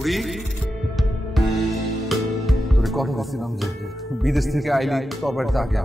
ঘুরি তোর কথা বলছিলাম যে বিদেশ থেকে আইলি তবে তাকে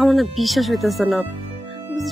আমার না বিশ্বাস হইতেছে না।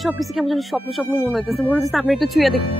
সবকিছু কেমন জানি স্বপ্ন স্বপ্ন মনে হইতেছে। মনে হইতেছে আপনি একটু ছুঁয়ে দেখি।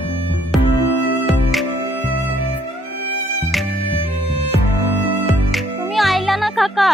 তুমি আইলা না কাকা?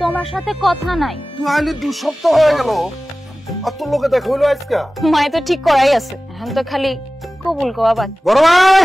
তোমার সাথে কথা নাই। তুই আইলি দু সপ্তাহ হয়ে গেল। আর তোর লোকে দেখা হইল আজকা? মায়ে তো ঠিক করাই আছে। এখন তো খালি কবুল কওয়া বাদ বড় ভাই!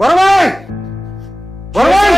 বড় ভাই! বড় ভাই!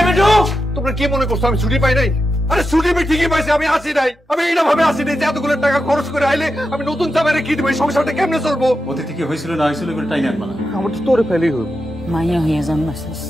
তোমরা কি মনে করছ আমি ছুটি পাই নাই? আরে ছুটি আমি ঠিকই পাইছি আমি আসি নাই। আমি এইটা ভাবে আসি নাই যে এতগুলো টাকা খরচ করে আইলে আমি নতুন চাবারে কি দেবো এই সংসারটা কেমনে চলবো? অতীতে কি হয়েছিল না হয়েছিল এগুলো টাইনে আনবা না। আমার তো তোরে ফেলি হইব। মাইয়া হইয়া জন্মাছিস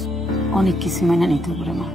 অনেক কিছু মেনে নিতে পারে মা।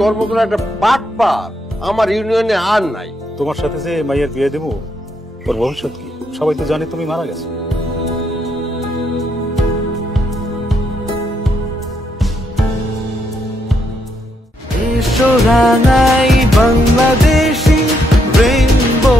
তোর মতন একটা পাট পার আমার ইউনিয়নে আর নাই। তোমার সাথে যে মাইয়ের বিয়ে দেবো ওর ভবিষ্যৎ কি? সবাই তো জানে তুমি মারা গেছো। বাংলাদেশি রেইনবো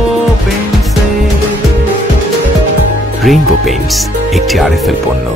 পেইন্টস একটি আরএফএল পণ্য।